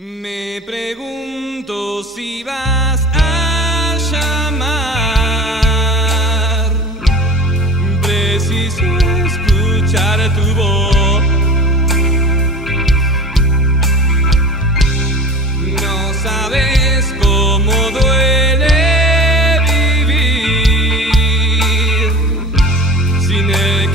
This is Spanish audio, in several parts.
Me pregunto si vas a llamar. Preciso escuchar tu voz.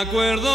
acuerdo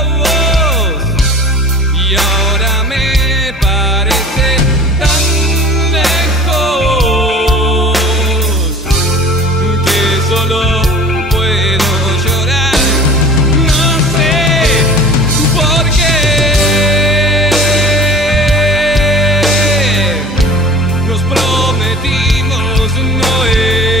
doesn't.